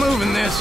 I'm moving this.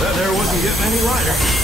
That there wasn't getting any lighter.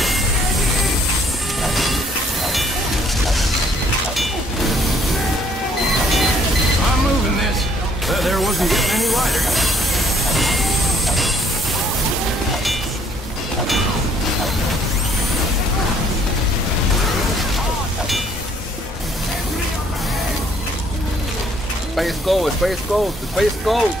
Base Gold, Base Gold.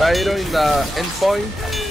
Pyro in the endpoint.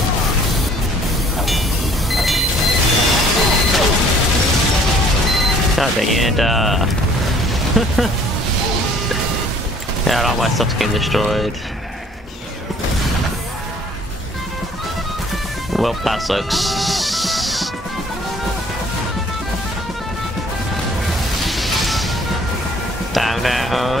no,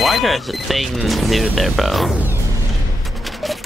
why does a thing do there, bro?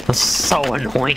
That's so annoying.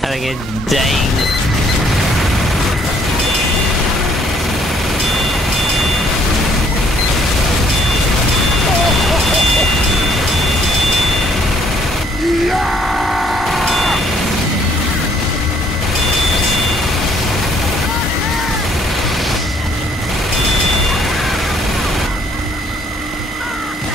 Having a dang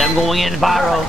I'm going in Pyro.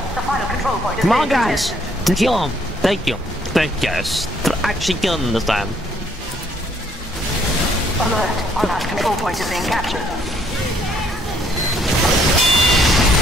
Come on, guys. Kill him. Thank you. Thank you, guys. Actually killing him this time. Alert. Alert. Control point is being captured.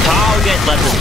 Target left his.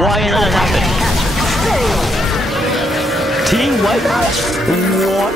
Why did that happen? Team White, What?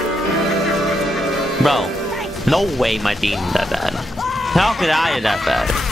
Bro. No way my team that bad. How could I that bad?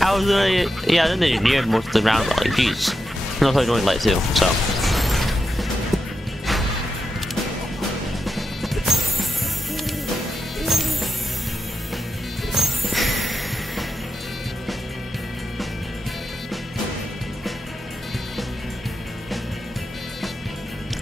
I was like, yeah, then they neared most of the round, but like, jeez. And I was probably doing light too, so.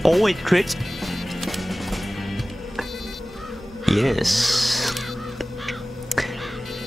Oh, it crit. Yes.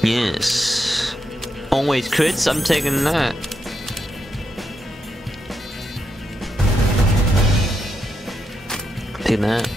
Yes. Always crits, I'm taking that. Taking that.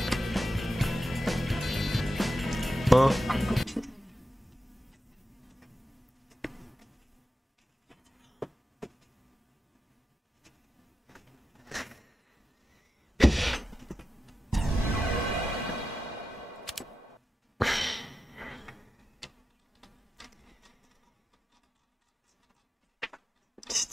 Huh?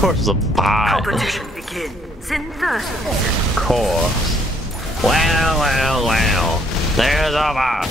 Course a bot. Competition begins in 30 seconds. course. Well, well, well. There's a boss.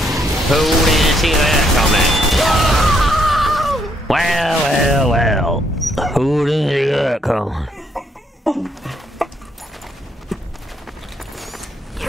Who didn't see that coming? Well, well, well. Who didn't see that coming?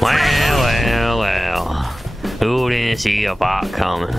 Well, well, well. Who didn't see a bot coming?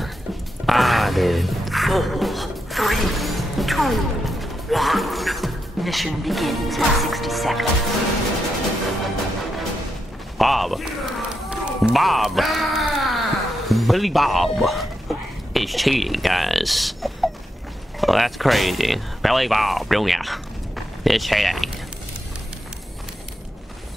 I did. Four, three, two, one. Mission begins in 60 seconds. Bob. Bob. Billy Bob is cheating, guys. Well, that's crazy. Billy Bob, Jr. is cheating.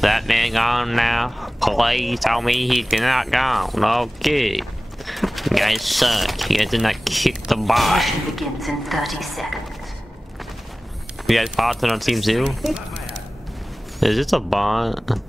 That man gone now? Please tell me he's not gone. Okay. You guys suck. You guys did not kick the bot. Mission begins in 30 seconds. You guys on Team Zoo? Is this a bot?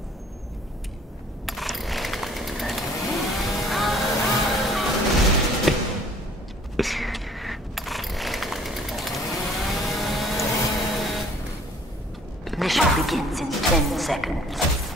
Mission begins in 10 seconds.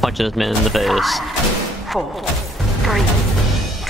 Punching this man in the face. Four, three,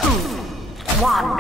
two, one.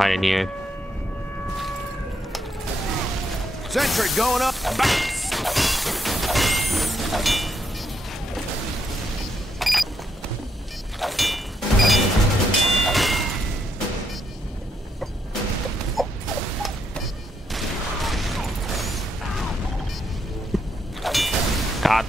Hide in here. Sentry going up. Got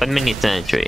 a mini sentry.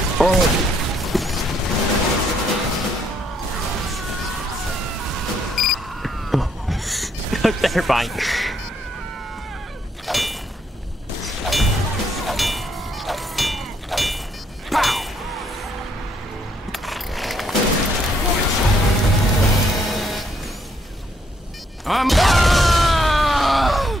I'm.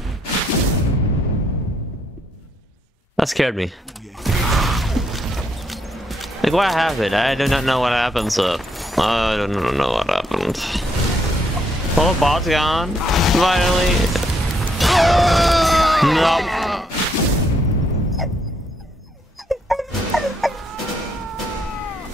That scared me. Like, what happened? I do not know what happened, so. I don't know what happened. Oh, the bot's gone. Finally. Nope.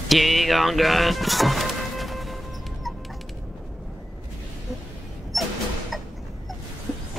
Yeah, gone, guys.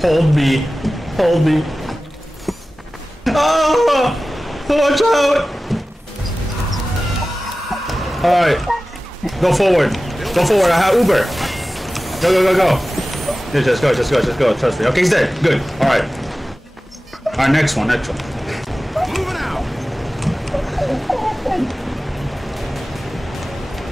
Hold me. Hold me. Oh! Watch out! Alright. Go forward. Go forward. I have Uber. Go, go, go, go. Just go, just go, just go. Trust me. Okay, he's dead. Good. Alright. Alright, next one, next one.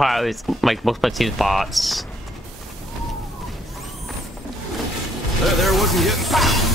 Wow, it's like most of my team's bots. There, there wasn't getting fouled.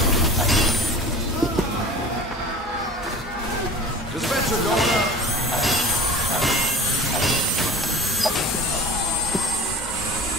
Dispenser going up.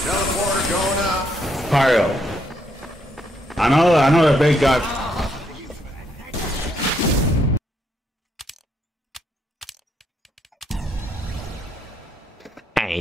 Teleporter going up. Mario. I know, I know the big guy.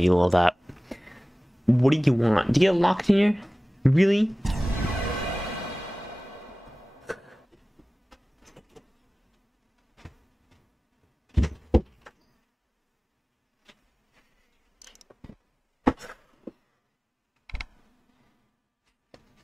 All that. What do you want? Do you get locked in here? Really?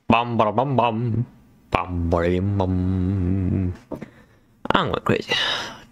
Bum ba bum bum. Bum bum bum. I'm going crazy.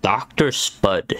Dr. Spud.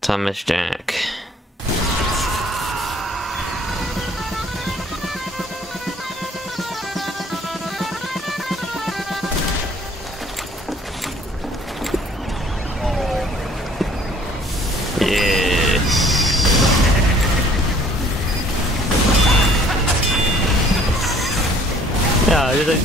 Thomas Jack.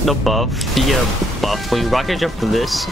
No buff. You get a buff when you rocket jump from this.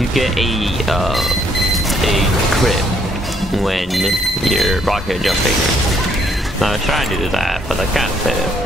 You get a uh, a crit when you're rocket jumping. I was trying to do that, but I can't fail. Owie,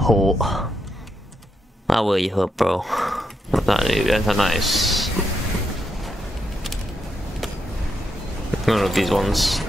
That hurt. Will you hurt, bro. That's not, that's not nice. One of these ones.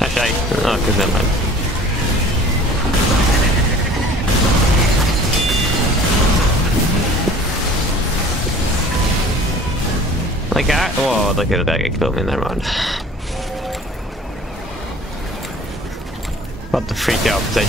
Actually, I, oh, cause never mind. Like, I, oh, look at that guy killed me, never mind. About to freak out because I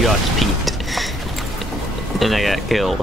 just peeked. And I got killed.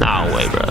No way, bro.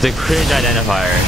The cringe identifier.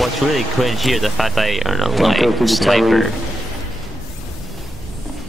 What's really cringe here is the fact that I earn a light sniper.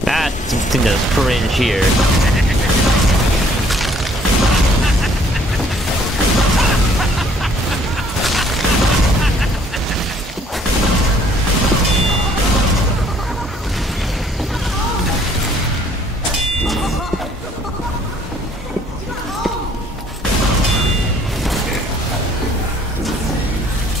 That's the thing that's cringe here.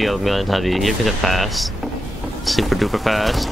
Be a million easier because it's fast. Super duper fast.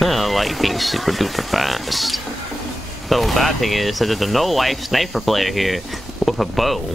I like being super duper fast. The bad thing is that there's a no life sniper player here with a bow.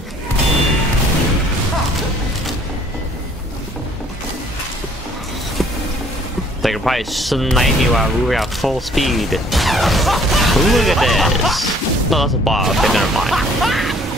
They can probably snipe you while moving at full speed. Look at this. No, that's a bot. Okay, never mind.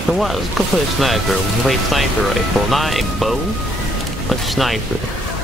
So what? Let's go play a sniper. We'll play sniper rifle, not a bow. A sniper.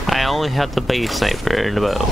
I only have the base sniper and the bow.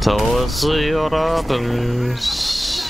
So let's see what happens.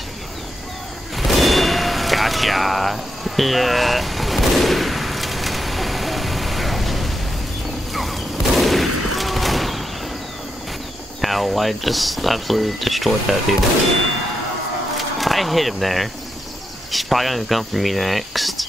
Gotcha. Yeah. Ow, I just absolutely destroyed that dude. I hit him there. He's probably gonna come for me next.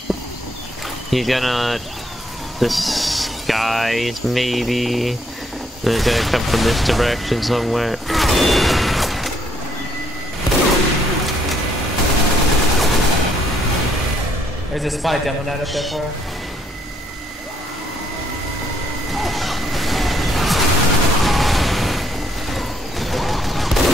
He's gonna guys, maybe. And it's gonna come from this direction somewhere. There's a spy demo net up there for her.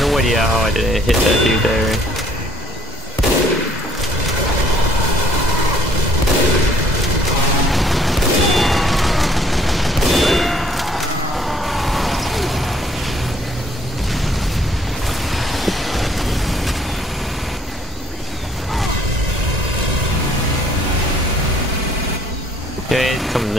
No idea how I didn't hit that dude there.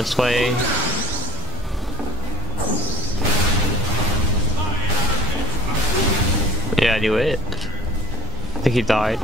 This way. Yeah, I knew it. I think he died.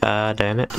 God damn it.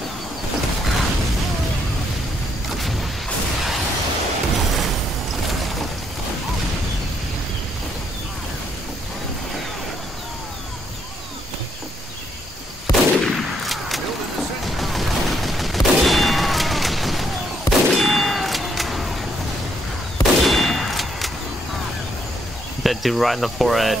Right in the forehead.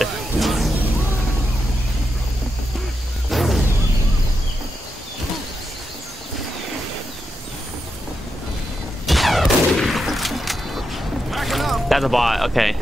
That's a bot, okay.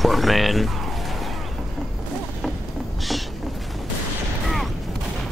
Poor man.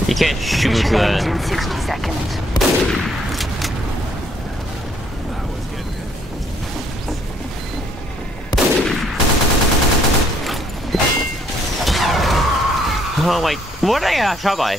You can't shoot that. in 60 seconds. Oh my, what did I get shot by?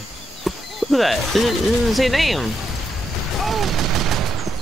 Look at that, this is the same name.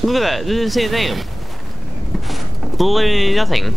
Look at that, this is the same name. Literally nothing.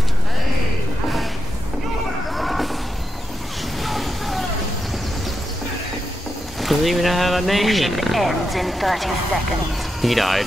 Doesn't even have a Mission name. ends in 30 seconds. He died.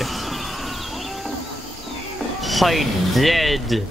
I dead.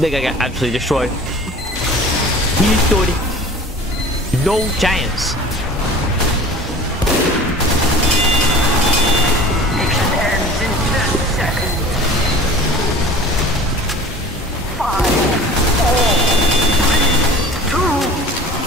That guy got absolutely destroyed. He it. No chance. Ends in 30 seconds. Five, four, three, two,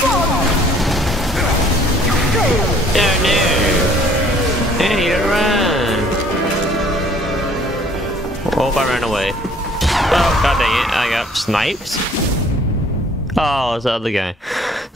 one. Oh run. Oh, I ran away. Oh, god dang it. I got sniped. Oh, it's the other guy.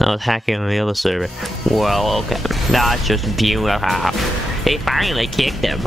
I was hacking on the other server. Well, okay. That's just beautiful. They finally kicked him.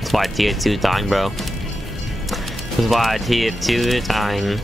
That's why TF2 dying, bro. That's why tier 2 is dying.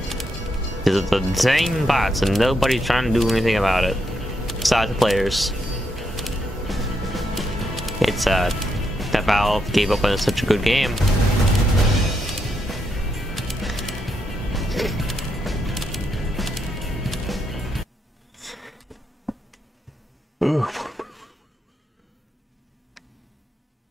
Because it's the same bots and nobody's trying to do anything about it. Besides the players. Uh that Valve gave up on such a good game.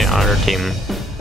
That hit our team. You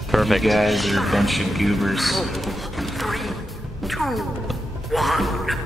Perfect. guys are a bunch of goobers.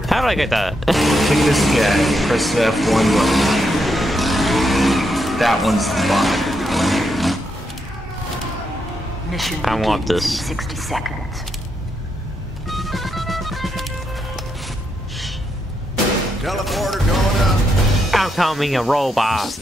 How did I get that? Pick this guy. Press the F1 button. That one's the bot. Mission I want this. 60 seconds. Teleporter going up. I'm coming a robot.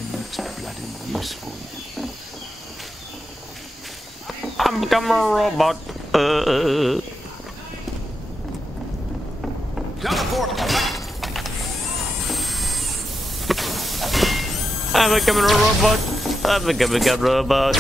I'm becoming a robot. Uh, I'm becoming a robot. I'm becoming a robot.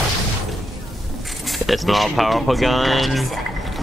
It's an all-powerful gun.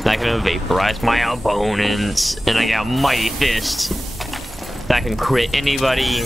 That can vaporize my opponents, and I got mighty fist that can crit anybody,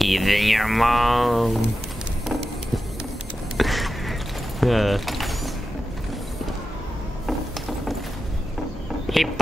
even your mom. Uh.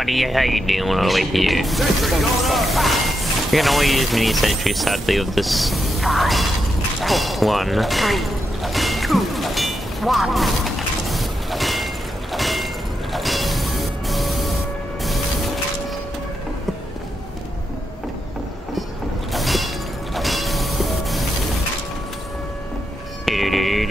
Buddy, how you doing over here? Up. Can only use mini sentry sadly with this Five, four, one. three, two, one.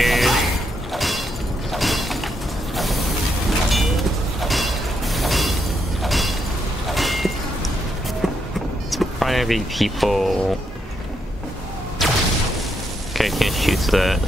It's probably people. Okay, can't shoot that.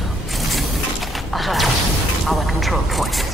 Alert. Our control point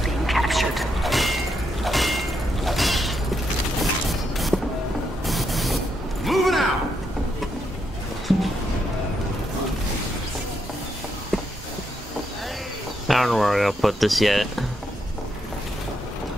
where gonna put this yet.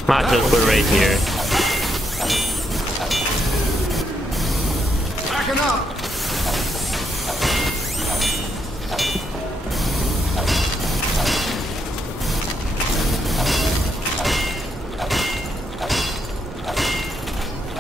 Might just put it right here. Backing up.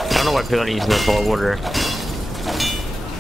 I don't know why people aren't using this whole order.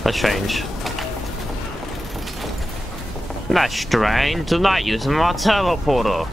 That's strange. That's strange. They're not using my teleporter.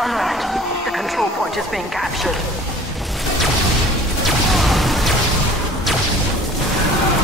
Alert. The control point is being captured.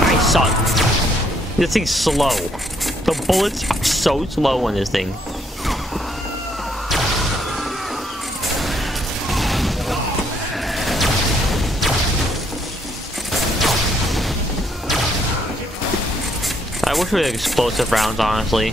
I suck. This thing's slow. The bullets are so slow on this thing. Wish we had explosive rounds, honestly.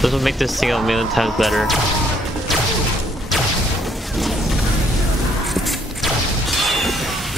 This would make this thing a million times better.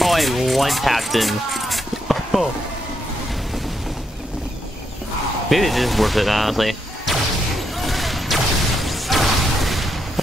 Oh, I one tapped him. Oh. Maybe it is worth it, honestly.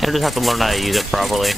I just have to learn how to use it properly.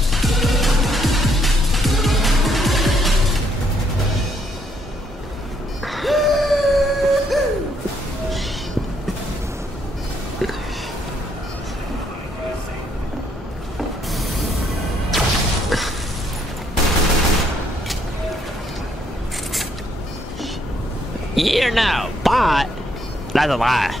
That's a lie.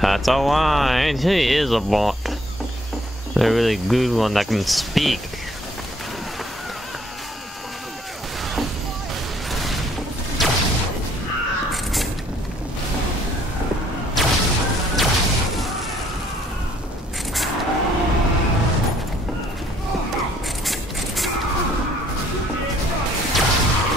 That's a lie. He is a bot. A really good one that can speak.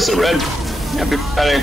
What's up, Red? Happy Friday.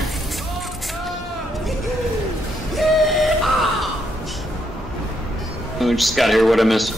Oh, we just got here. What I missed?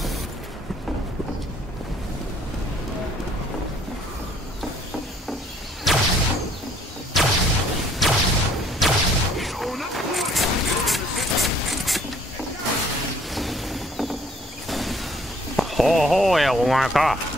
Oh, oh, yeah, oh my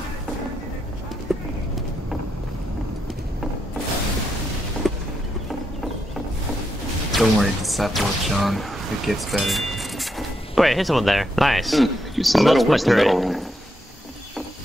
Don't worry, disciple of John. It gets better. Wait, here's someone there. Nice. Use some Well, metal. that's Where's the my turret. room?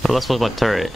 Well, let's with my turret.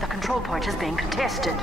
The control point is being contested.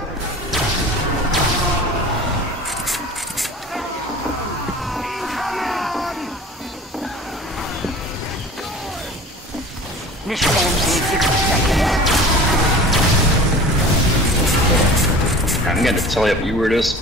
I'm gonna tell you you where it is.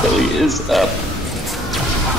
Tilly is up.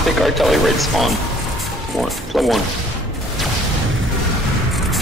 Pick artillery right spawn. One. Play one.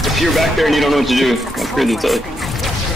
If you're back there and you don't know what to do, The I'm control free to point is you. being contested.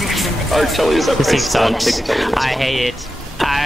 Mission Artillery is up right spawn. Pick artillery right I hate it.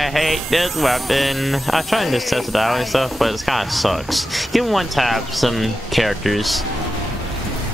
I hate this weapon. I try and just test it out and stuff, but it kind of sucks. You can one tap some characters.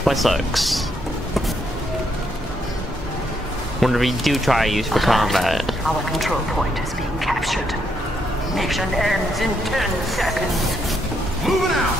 What sucks? Whenever you do try use for combat. Our control point is being captured. Mission ends in 10 seconds. Moving out.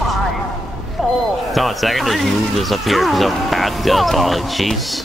Five, four, Come on, so I can just move this up here because I'm bad to go. It's all jeez.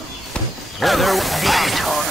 victory.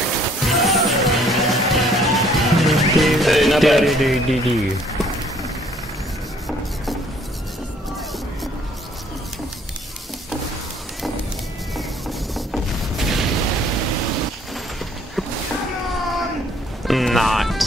Not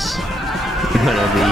gonna be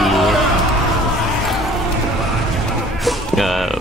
uh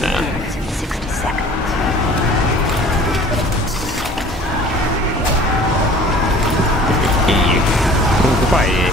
that in 60 seconds. Ooh, goodbye.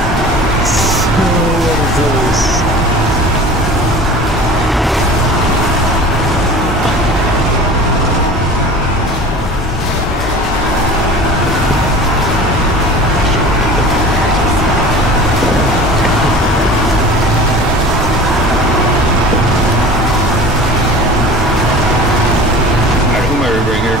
Alright, who am I reviewing here?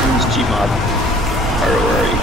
Who's Gmod? Alright, where are you?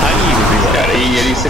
How do you even reload? Got E86.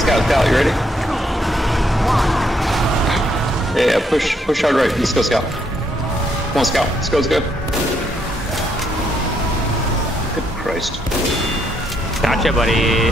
Scout, Scout, you ready? Yeah, yeah, push, push hard right. Let's go, Scout. Come on, Scout. Let's go, let's go. Good Christ. Gotcha, buddy.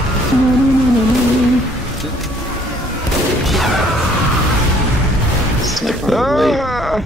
Sniper on the. Ah.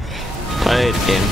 I hate this game.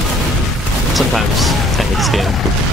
Sometimes I hate this game.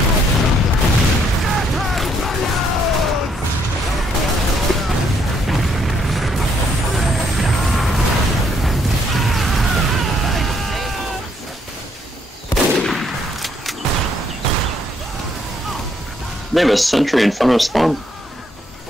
They have a sentry in front of us, spawn.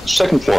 Second floor.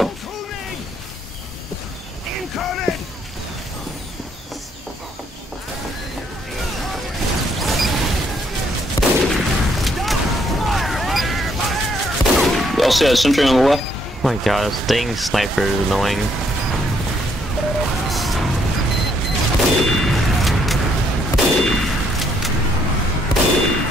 Also have a sentry on the left. Oh my god, this dang sniper is annoying.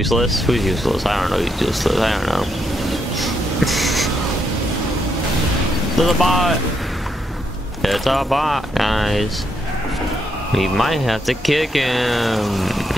Useless? Who's useless? I don't know who's useless. I don't know. There's a bot! It's a bot, guys. We might have to kick him.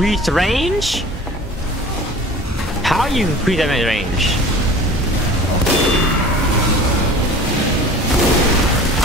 Get increased range? How you increase many range?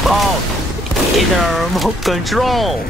Oh, it's a remote control.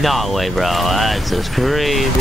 No way, bro. That's just crazy.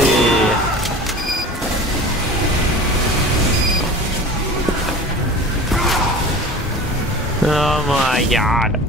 Oh my god.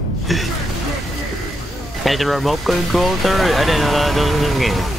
It's a remote control? I didn't know that was in the game.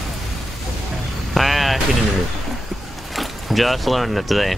I actually. Just learned it today.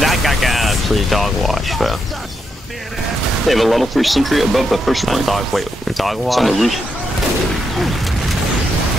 That guy got absolutely dog wash, bro. They have a level 3 sentry above the first point. dog, wait, dog wash? It's on the roof.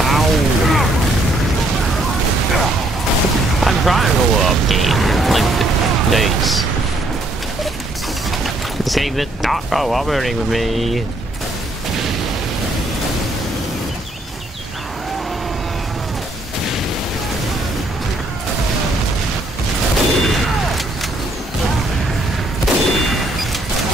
Ow. I'm trying to go up game, like, days. Save it, not oh, cooperating with me.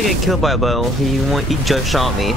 I get killed by a bow? He he just shot me.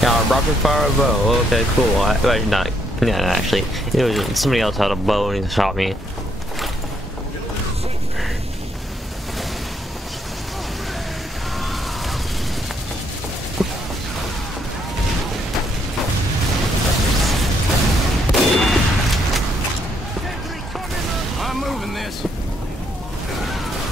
Yeah, rapid fire bow. Okay, cool. I, I not. Yeah, no, actually, it was somebody else had a bow and he shot me.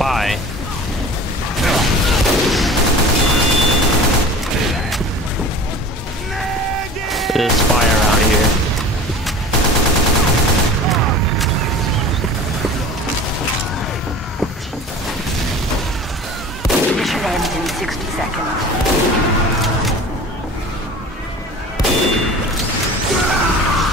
Spy.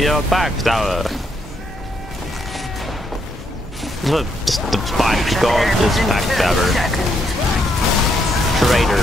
You know, backstabber. Look, just the spy god is back, backstabber. Traitor.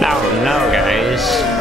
No, no, guys.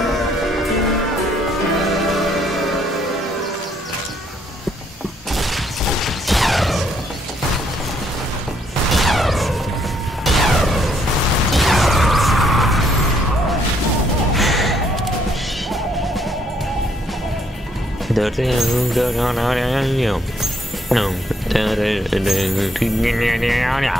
No.